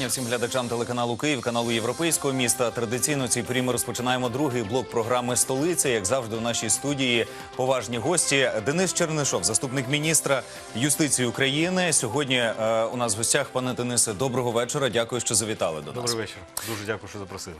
вітання всім глядачам телеканалу Київ, каналу Європейського міста. Традиційно цій порі ми розпочинаємо другий блок програми Столиця. Як завжди, у нашій студії поважні гості Денис Чернишов, заступник міністра юстиції України. Сьогодні е, у нас в гостях пане Денисе. Доброго вечора. Дякую, що завітали до нас. Добрий вечір. Дуже дякую, що запросили.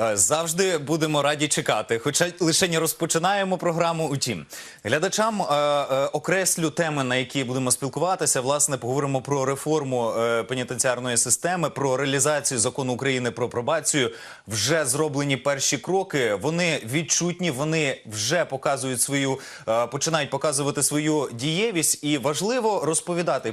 Е, Завжди будемо раді чекати, хоча лише не розпочинаємо програму. Утім, глядачам е, е, окреслю теми, на які будемо спілкуватися. Власне, поговоримо про реформу е, пенітенціарної системи, про реалізацію закону України про пробацію. Вже зроблені перші кроки. Вони відчутні, вони вже показують свою, е, починають показувати свою дієвість, і важливо розповідати і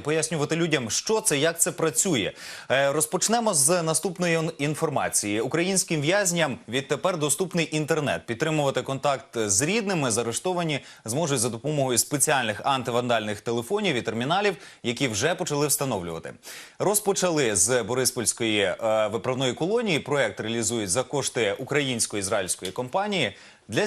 пояснювати людям, що це, як це працює. Е, Розпочнемо з наступної інформації. Українським в'язням відтепер доступний інтернет. Підтримувати контакт з рідними заарештовані зможуть за допомогою спеціальних антивандальних телефонів і терміналів, які вже почали встановлювати. Розпочали з Бориспольської е, виправної колонії. Проект реалізують за кошти українсько-ізраїльської компанії. Для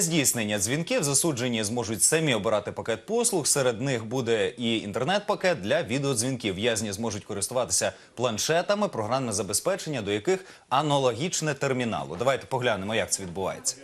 здійснення дзвінків засуджені зможуть самі обирати пакет послуг. Серед них буде і інтернет-пакет для відеодзвінків. В'язні зможуть користуватися планшетами, програмне забезпечення, до яких аналогічне терміналу. Давайте поглянемо, як це відбувається.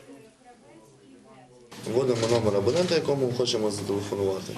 Вводимо номер абонента, якому хочемо зателефонувати.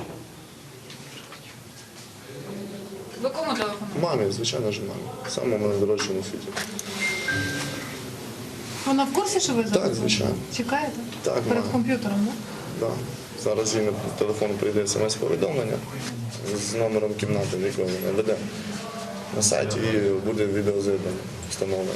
Ви кому телефонуєте? Мамі, звичайно ж, мамі. Самому найдорожчому світі. Вона в курсі, що ви зараз? звичайно. Чекаєте? Так, Перед маю. комп'ютером, так? Да. Зараз їй на телефон прийде смс-повідомлення з номером кімнати, в якої вона веде на сайті і буде відеоз'єднання встановлено.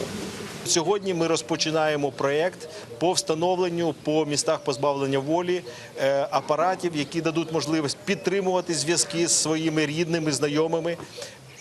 Сьогодні ми розпочинаємо проєкт по встановленню по містах позбавлення волі е, апаратів, які дадуть можливість підтримувати зв'язки з своїми рідними, знайомими.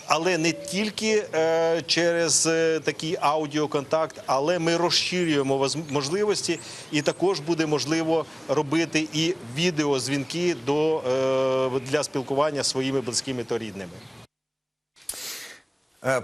Але не тільки е, через е, такий аудіоконтакт, але ми розширюємо можливості, і також буде можливо робити і відеозвінки до, е, для спілкування зі своїми близькими та рідними.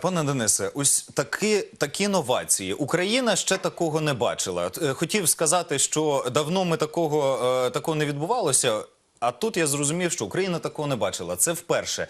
Пане Денисе, ось такі, такі новації. Україна ще такого не бачила. Хотів сказати, що давно ми такого, такого не відбувалося. А тут я зрозумів, що Україна такого не бачила. Це вперше.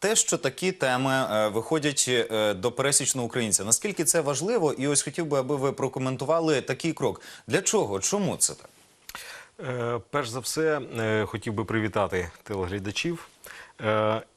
Те, що такі теми е, виходять е, до пересічного українця, наскільки це важливо, і ось хотів би, аби ви прокоментували такий крок. Для чого? Чому це так? Е, Перш за все, хотів би привітати телеглядачів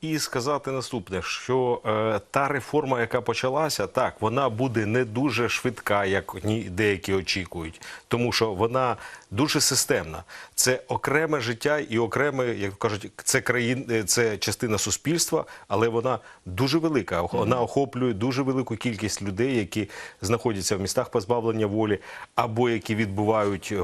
і сказати наступне: що е, та реформа, яка почалася, так вона буде не дуже швидка, як деякі очікують, тому що вона дуже системна. Це окреме життя і окреме, як кажуть, це країн, е, це частина суспільства, але вона дуже велика. Вона охоплює дуже велику кількість людей, які знаходяться в містах позбавлення волі або які відбувають е,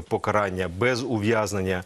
покарання без ув'язнення.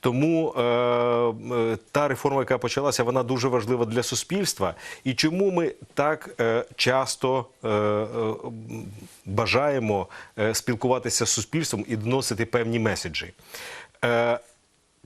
Тому е, е, та реформа, яка почалася, вона дуже важлива для суспільства. І чому ми так е, часто е, е, бажаємо е, спілкуватися з суспільством і доносити певні меседжі? Е,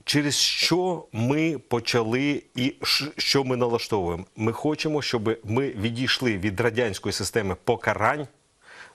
Через що ми почали і що ми налаштовуємо? Ми хочемо, щоб ми відійшли від радянської системи покарань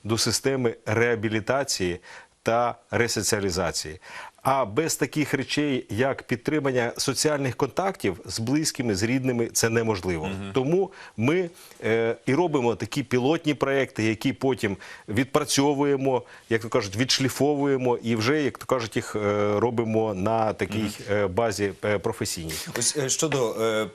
до системи реабілітації та ресоціалізації. А без таких речей, як підтримання соціальних контактів з близькими, з рідними, це неможливо. Тому ми е, і робимо такі пілотні проекти, які потім відпрацьовуємо, як то кажуть, відшліфовуємо і вже, як то кажуть, їх е, робимо на такій е, базі е, професійній. Ось е, щодо е,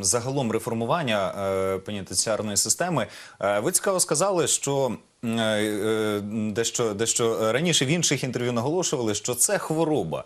загалом реформування е, пенітенціарної системи, е, ви цікаво сказали, що. е, Дещо, дещо раніше в інших інтерв'ю наголошували, що це хвороба.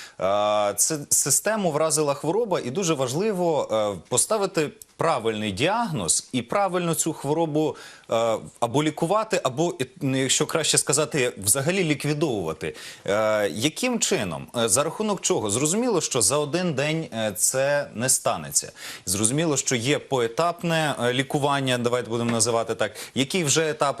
Це систему вразила хвороба, і дуже важливо поставити правильний діагноз і правильно цю хворобу е, або лікувати, або, е, якщо краще сказати, взагалі ліквідовувати. Е, Яким чином? Е, За рахунок чого? Зрозуміло, що за один день е, це не станеться. Зрозуміло, що є поетапне лікування, давайте будемо називати так. Який вже етап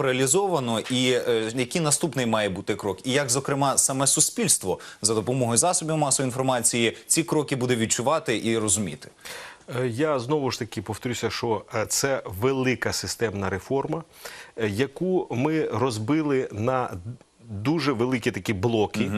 реалізовано, і е, який наступний має бути крок? І як, зокрема, саме суспільство за допомогою засобів масової інформації ці кроки буде відчувати і розуміти? Е, Я знову ж таки повторюся, що е, це велика системна реформа, е, яку ми розбили на дуже великі такі блоки.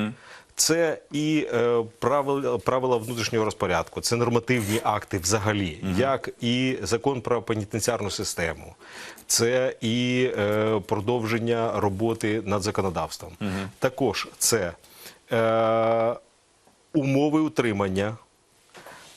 Це і е, правила, правила внутрішнього розпорядку, це нормативні акти взагалі, як і закон про пенітенціарну систему, це і е, продовження роботи над законодавством. Також це е, умови утримання,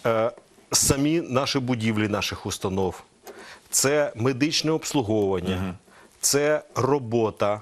е, самі наші будівлі наших установ, це медичне обслуговування, це робота,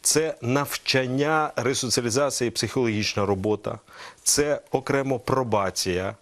це навчання, ресоціалізація і психологічна робота, це окремо пробація,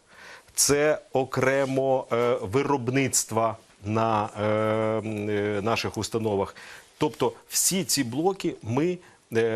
це окремо е, виробництва на е, е, наших установах. Тобто всі ці блоки ми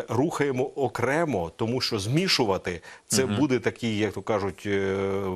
рухаємо окремо, тому що змішувати це буде такий, як то кажуть,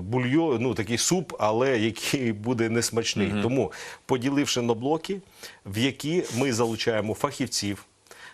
бульйо, ну такий суп, але який буде несмачний. Тому поділивши на блоки, в які ми залучаємо фахівців.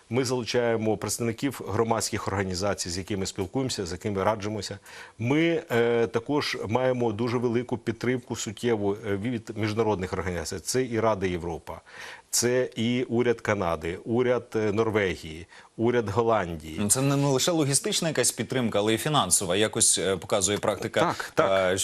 Ми залучаємо представників громадських організацій, з якими спілкуємося, з якими раджимося. Ми е, також маємо дуже велику підтримку суттєву е, від міжнародних організацій. Це і Рада Європа, це і уряд Канади, уряд е, Норвегії, уряд Голландії. Ну, Це не лише логістична якась підтримка, але й фінансова. Якось е, показує практика Так, так.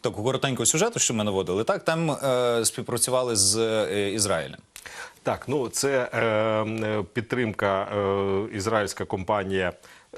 такого коротенького сюжету, що ми наводили. Так, там е, співпрацювали з е, Ізраїлем. Так, ну це е, е, підтримка е, ізраїльська компанія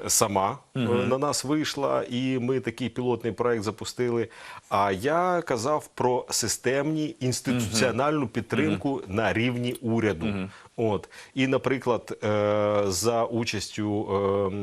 сама угу. на нас вийшла, і ми такий пілотний проект запустили. А я казав про системні інституціональну підтримку на рівні уряду. От і, наприклад, е, за участю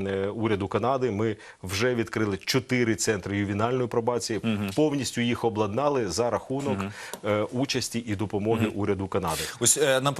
е, е, уряду Канади ми вже відкрили чотири центри ювенальної пробації, повністю їх обладнали за рахунок е, участі і допомоги уряду Канади. Ось на,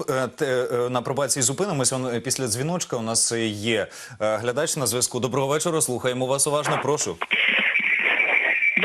на пробації зупинимося. Після дзвіночка у нас є глядач на зв'язку. Доброго вечора. Слухаємо вас уважно. Прошу.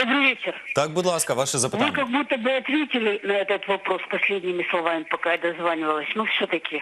Добрый вечер. Так, будь ласка, ваше запитання. как будто бы ответили на этот вопрос последними словами, пока я дозванивалась. Но все-таки,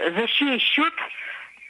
за чей счет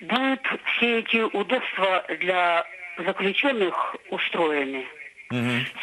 будут все эти удобства для заключенных устроены?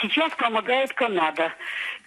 Сейчас помогает Канада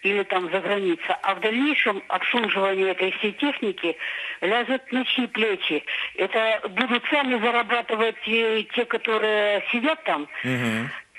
или там за граница, а в дальнейшем обслуживание этой всей техники ляжет на чьи плечи? Это будут сами зарабатывать те, которые сидят там?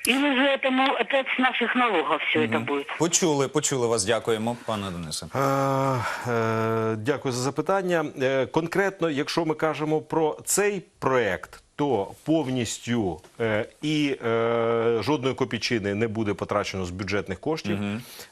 Или же это, ну, это с наших налогов все это будет? Почули, почули вас. Дякуємо, пане Денисе. Е, е, Дякую за запитання. Е, Конкретно, якщо ми кажемо про цей проект, то повністю е, і е, жодної копійчини не буде потрачено з бюджетних коштів.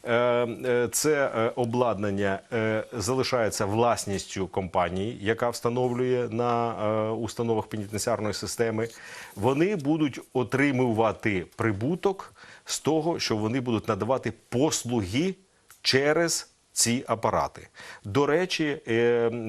Е, е, Це е, обладнання е, залишається власністю компанії, яка встановлює на е, установах пенітенціарної системи. Вони будуть отримувати прибуток з того, що вони будуть надавати послуги через ці апарати. До речі, е,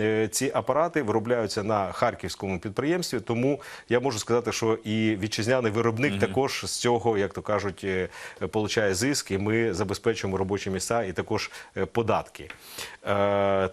е, ці апарати виробляються на харківському підприємстві, тому я можу сказати, що і вітчизняний виробник також з цього, як то кажуть, е, получає зиск, і ми забезпечуємо робочі місця і також податки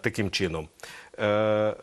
таким чином. Е,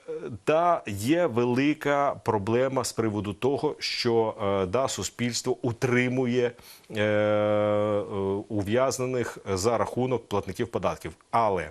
Та є велика проблема з приводу того, що е, да, суспільство утримує е, ув'язнених за рахунок платників податків. Але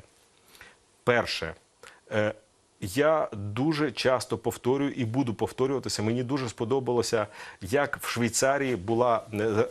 перше, я дуже часто повторюю і буду повторюватися. Мені дуже сподобалося, як в Швейцарії була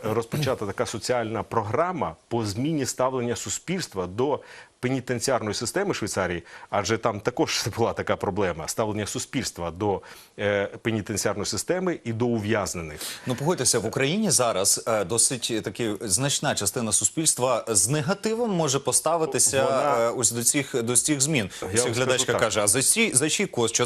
розпочата така соціальна програма по зміні ставлення суспільства до пенітенціарної системи Швейцарії, адже там також була така проблема ставлення суспільства до е, пенітенціарної системи і до ув'язнених. Ну, погодьтеся, в Україні зараз е, досить таки значна частина суспільства з негативом може поставитися Вона- е, ось до цих до цих змін. Я Ось глядачка так. каже: а за ці за чий кост? Що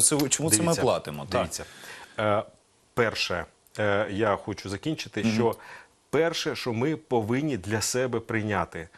це чому це ми Дивіться, платимо? Так. Дивіться. Е, перше, е, я хочу закінчити, що перше, що ми повинні для себе прийняти.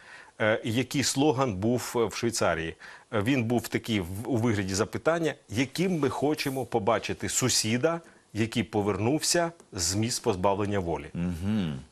Е, який слоган був е, в Швейцарії? Е, Він був такий в- у вигляді запитання, яким ми хочемо побачити сусіда, який повернувся з місць позбавлення волі.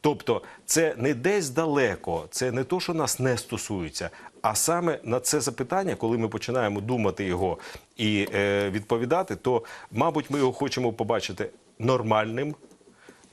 Тобто, це не десь далеко, це не то, що нас не стосується. А саме на це запитання, коли ми починаємо думати його і е, відповідати, то, мабуть, ми його хочемо побачити нормальним,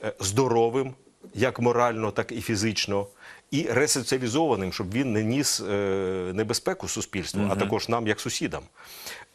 е, здоровим, як морально, так і фізично. І ресоціалізованим, щоб він не ніс е, небезпеку суспільству, а також нам, як сусідам.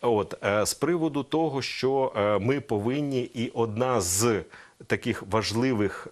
От е, з приводу того, що е, ми повинні, і одна з таких важливих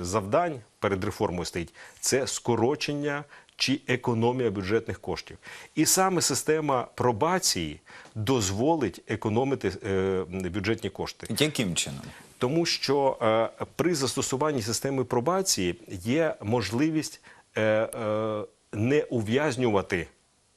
завдань перед реформою стоїть це скорочення чи економія бюджетних коштів. І саме система пробації дозволить економити е, бюджетні кошти. Яким чином? Тому що е, при застосуванні системи пробації є можливість е, е, не ув'язнювати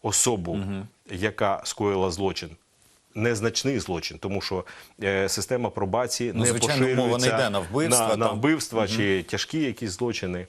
особу, яка скоїла злочин. Незначний злочин, тому що е, система пробації Ну, не звичайно, мова не йде на вбивства, на, на вбивства чи тяжкі якісь злочини.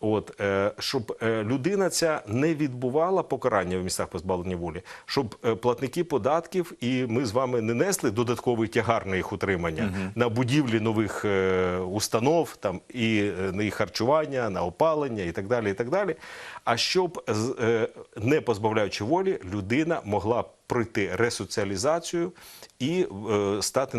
От е, щоб е, людина ця не відбувала покарання в місцях позбавлення волі, щоб е, платники податків і ми з вами не несли додатковий тягар на їх утримання на будівлі нових е, установ, там і е, на їх харчування, на опалення і так далі. І так далі. А щоб е, не позбавляючи волі, людина могла пройти ресоціалізацію і е, стати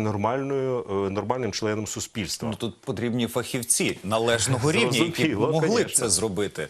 нормальною, е, нормальним членом суспільства. Ну тут потрібні фахівці належного рівня, які могли б це зробити.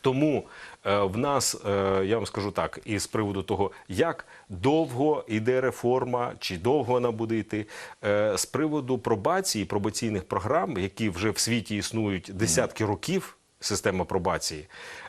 Тому е, в нас, е, я вам скажу так, і з приводу того, як довго йде реформа, чи довго вона буде йти, е, з приводу пробації, пробаційних програм, які вже в світі існують десятки років. Система пробації.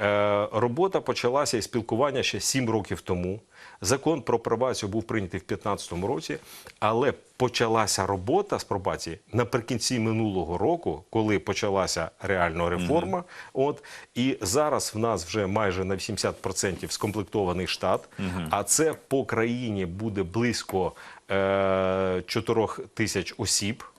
Е, робота почалася і спілкування ще 7 років тому. Закон про пробацію був прийнятий в 2015 році, але почалася робота з пробації наприкінці минулого року, коли почалася реальна реформа. От і зараз в нас вже майже на 80% скомплектований штат. А це по країні буде близько е, 4 тисяч осіб,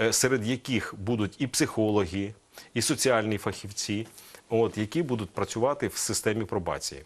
е, серед яких будуть і психологи, і соціальні фахівці, от, які будуть працювати в системі пробації.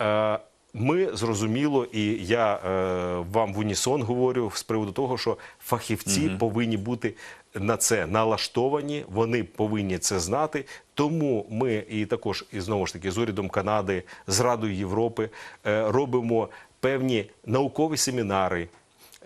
Е, Ми зрозуміло, і я е, вам в унісон говорю з приводу того, що фахівці повинні бути на це налаштовані, вони повинні це знати. Тому ми і також і знову ж таки з урядом Канади, з Радою Європи е, робимо певні наукові семінари.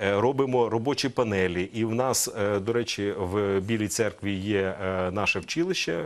Е, Робимо робочі панелі, і в нас, е, до речі, в Білій церкві є е, наше вчилище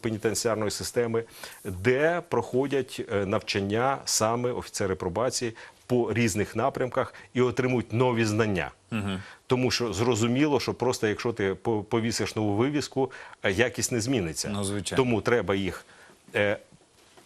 пенітенціарної системи, де проходять навчання саме офіцери пробації по різних напрямках і отримують нові знання. Тому що зрозуміло, що просто якщо ти повісиш нову вивіску, якість не зміниться. Ну, звичайно. Тому треба їх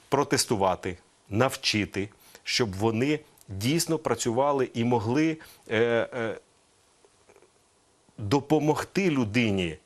протестувати, навчити, щоб вони дійсно працювали і могли е, е, допомогти людині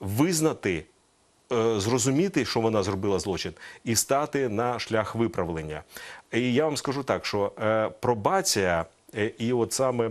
визнати, е, зрозуміти, що вона зробила злочин, і стати на шлях виправлення. І я вам скажу так, що пробація і от саме.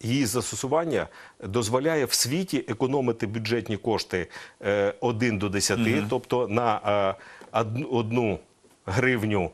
Її застосування дозволяє в світі економити бюджетні кошти е, 1 до 10, тобто на одну гривню,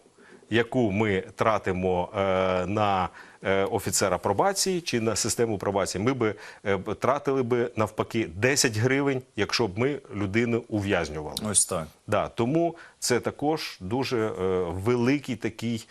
яку ми тратимо е, на е, офіцера пробації чи на систему пробації, ми би е, тратили би навпаки 10 гривень, якщо б ми людину ув'язнювали. Ось так. Да, тому це також дуже великий такий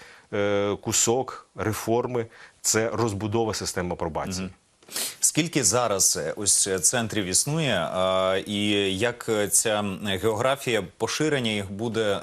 кусок реформи. Це розбудова системи пробації. Скільки зараз ось центрів існує, і як ця географія поширення їх буде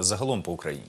загалом по Україні?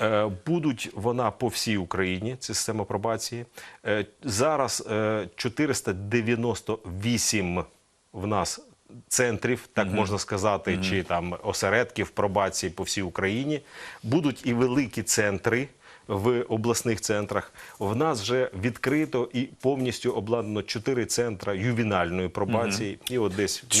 Е, Будуть вона по всій Україні, це система пробації. Е, Зараз е, 498 в нас центрів, так можна сказати, чи там осередків пробації по всій Україні. Будуть і великі центри. В обласних центрах в нас вже відкрито і повністю обладнано чотири центра ювінальної пробації. І от десь Щоб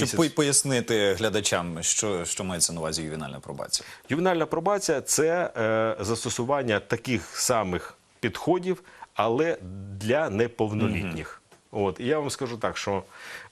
місяць... пояснити глядачам, що, що мається на увазі ювенальна пробація. Ювенальна пробація це е, застосування таких самих підходів, але для неповнолітніх. От і я вам скажу так, що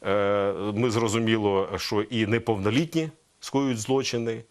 е, ми зрозуміло, що і неповнолітні скоюють злочини.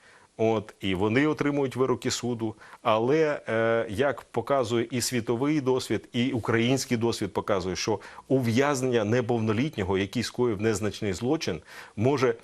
От і вони отримують вироки суду. Але е, як показує і світовий досвід, і український досвід показує, що ув'язнення неповнолітнього, який скоїв незначний злочин, може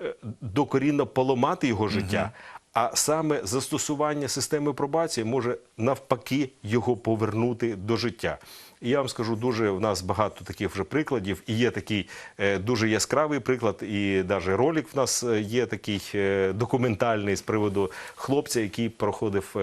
е, докорінно поламати його життя, А саме застосування системи пробації може навпаки його повернути до життя. І я вам скажу, дуже в нас багато таких вже прикладів. І є такий е, дуже яскравий приклад, і навіть ролик в нас е, є такий е, документальний з приводу хлопця, який проходив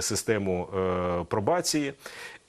систему пробації.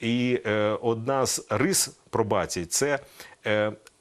І одна з рис пробації це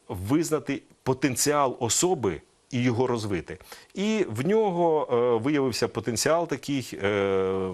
визнати потенціал особи і його розвити. І в нього е, виявився потенціал такий, е,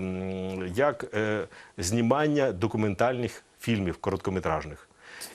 як е, знімання документальних фільмів короткометражних.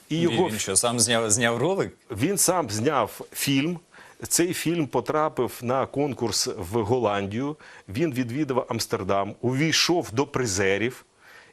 І його Він що, сам зняв, зняв ролик? він сам зняв фільм. Цей фільм потрапив на конкурс в Голландію. Він відвідав Амстердам, увійшов до призерів,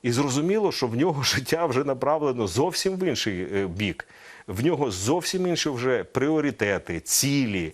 і зрозуміло, що в нього життя вже направлено зовсім в інший е, бік. В нього зовсім інші вже пріоритети, цілі.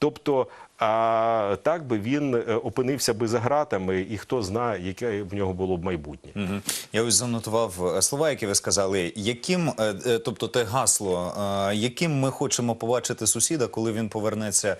Тобто, а так би він е, опинився би за гратами, і хто знає, яке в нього було б майбутнє. Мгм. Я ось занотував е, слова, які ви сказали. Яким, е, тобто те гасло, яким ми хочемо побачити сусіда, коли він повернеться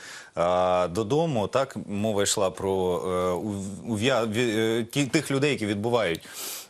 додому? Так мова йшла про ув'я... тих людей, які відбувають.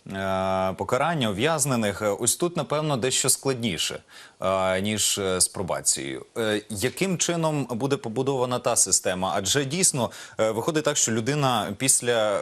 Е, Покарання ув'язнених Е, ось тут, напевно, дещо складніше е, ніж з пробацією. Яким чином буде побудована та система? Адже дійсно виходить так, що людина після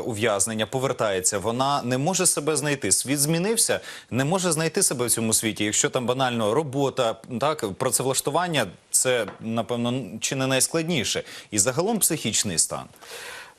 ув'язнення повертається, вона не може себе знайти. Світ змінився, не може знайти себе в цьому світі. Якщо там банально робота, так працевлаштування, це напевно чи не найскладніше, і загалом психічний стан.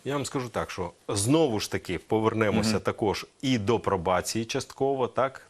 Я вам скажу так, що знову ж таки повернемося також і до пробації частково. Так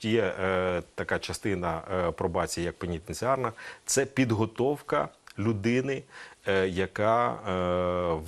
є е, така частина е, пробації, як пенітенціарна, це підготовка людини, е, яка е,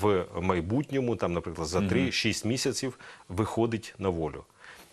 в майбутньому, там, наприклад, за 3-6 місяців виходить на волю.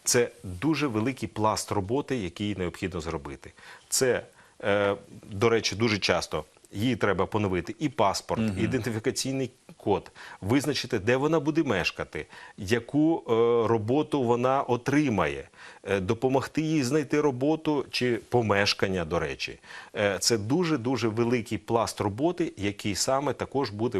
Це дуже великий пласт роботи, який необхідно зробити. Це, е, до речі, дуже часто їй треба поновити і паспорт, і ідентифікаційний код, визначити, де вона буде мешкати, яку е, роботу вона отримає, е, допомогти їй знайти роботу чи помешкання, до речі. Е, це дуже дуже великий пласт роботи, який саме також буде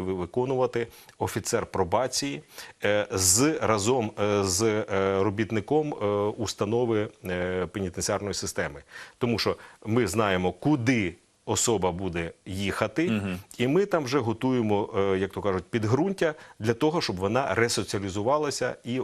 виконувати офіцер пробації е, з разом е, з е, робітником е, установи е, пенітенціарної системи, тому що ми знаємо, куди. Особа буде їхати, і ми там вже готуємо, е, як то кажуть, підґрунтя для того, щоб вона ресоціалізувалася і е,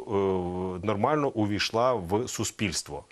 нормально увійшла в суспільство.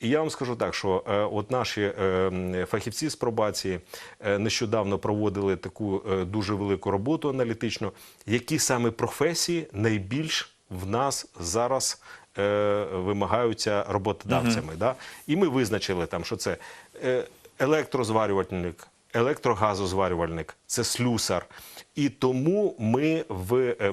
І я вам скажу так, що е, от наші е, фахівці з пробації е, нещодавно проводили таку е, дуже велику роботу аналітичну, які саме професії найбільш в нас зараз е, вимагаються роботодавцями. Да? І ми визначили там, що це е, електрозварювальник, електрогазозварювальник, це слюсар. І тому ми в е,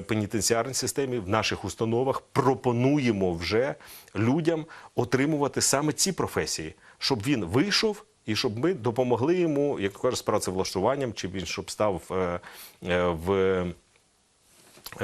пенітенціарній системі, в наших установах пропонуємо вже людям отримувати саме ці професії, щоб він вийшов. І щоб ми допомогли йому, як кажуть, з працевлаштуванням, чи він щоб став е, е, в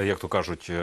як то кажуть, е,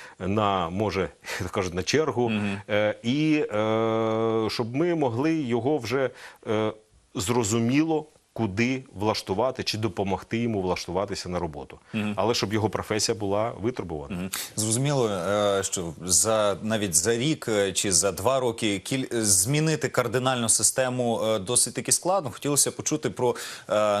на може, як то кажуть, на чергу, Е, і е, щоб ми могли його вже е, зрозуміло. Куди влаштувати чи допомогти йому влаштуватися на роботу, але щоб його професія була витребувана. Мгм. Зрозуміло, е, що за навіть за рік е, чи за два роки кіль... змінити кардинальну систему е, досить таки складно. Хотілося почути про е,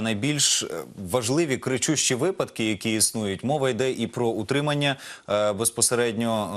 найбільш е, важливі кричущі випадки, які існують. Мова йде і про утримання е, безпосередньо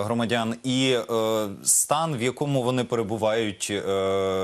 е, громадян, і е, стан, в якому вони перебувають е,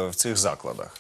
в цих закладах.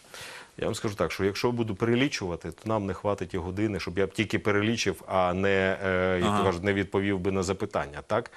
Я вам скажу так, що якщо буду перелічувати, то нам не хватить і години, щоб я б тільки перелічив, а не, е, як то кажуть, не відповів би на запитання. Так?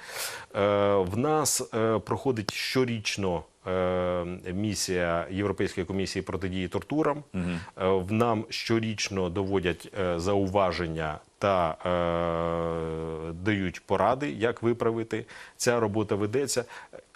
Е, в нас е, проходить щорічно е, місія Європейської комісії протидії тортурам. Е, в нам щорічно доводять е, зауваження та е, дають поради, як виправити. Ця робота ведеться.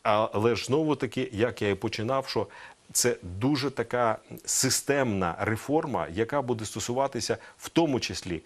Але ж знову таки, як я і починав, що це дуже така системна реформа, яка буде стосуватися в тому числі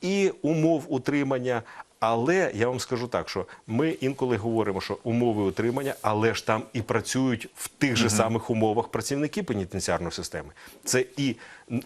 і умов утримання. Але я вам скажу так, що ми інколи говоримо, що умови утримання, але ж там і працюють в тих же самих умовах працівники пенітенціарної системи. Це і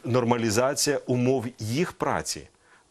нормалізація умов їх праці.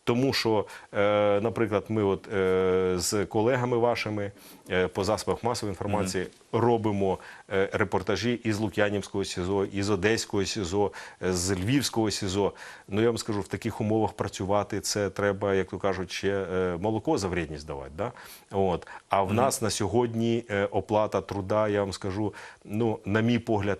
Тому що, е, наприклад, ми от е, з колегами вашими е, по засобах масової інформації робимо е, репортажі із Лук'янівського СІЗО, із Одеського СІЗО, з Львівського СІЗО. Ну я вам скажу, в таких умовах працювати це треба, як то кажуть, ще молоко за вредність давати. Да? От. А в нас на сьогодні оплата труда, я вам скажу, ну, на мій погляд,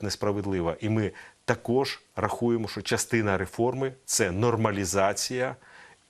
несправедлива. І ми також рахуємо, що частина реформи це нормалізація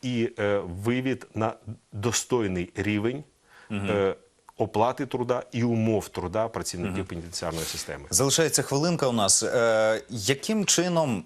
і е, вивід на достойний рівень е, оплати труда і умов труда працівників пенітенціарної системи. Залишається хвилинка у нас. Е, яким чином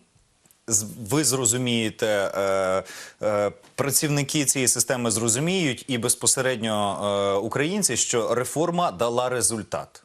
з- ви зрозумієте, е, е, працівники цієї системи зрозуміють і безпосередньо е, українці, що реформа дала результат?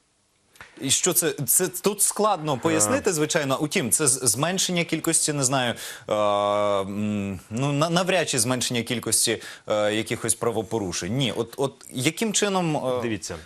І що це, це тут складно пояснити, звичайно. Утім, це зменшення кількості, не знаю, е, м, ну на- навряд чи зменшення кількості е, якихось правопорушень. Ні, от, от яким чином е, Дивіться,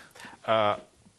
а,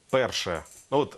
перше, ну, от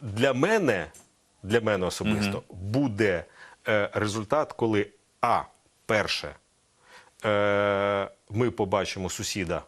для мене, для мене особисто, буде е, результат, коли А, перше, е, ми побачимо сусіда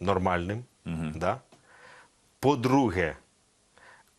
нормальним. Да? По-друге,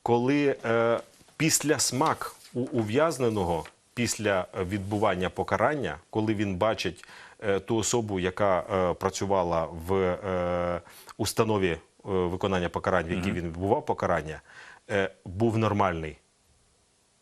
коли е, після смак у ув'язненого, після відбування покарання, коли він бачить е, ту особу, яка е, працювала в е, установі е, виконання покарань, в якій він відбував покарання, е, був нормальний,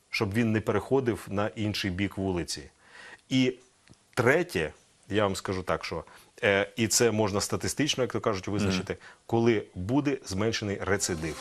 щоб він не переходив на інший бік вулиці. І третє, я вам скажу так, що е, і це можна статистично, як то кажуть, визначити, коли буде зменшений рецидив.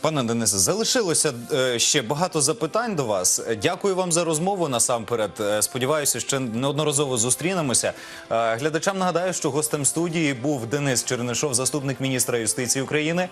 Пане Денисе, залишилося е, ще багато запитань до вас. Е, Дякую вам за розмову насамперед. Е, Сподіваюся, ще неодноразово зустрінемося. Глядачам нагадаю, що гостем студії був Денис Чернишов, заступник міністра юстиції України.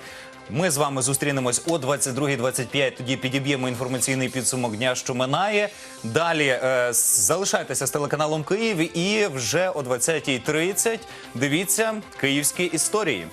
Ми з вами зустрінемось о 22.25, Тоді підіб'ємо інформаційний підсумок дня, що минає. Далі залишайтеся з телеканалом Київ і вже о 20.30 дивіться київські історії.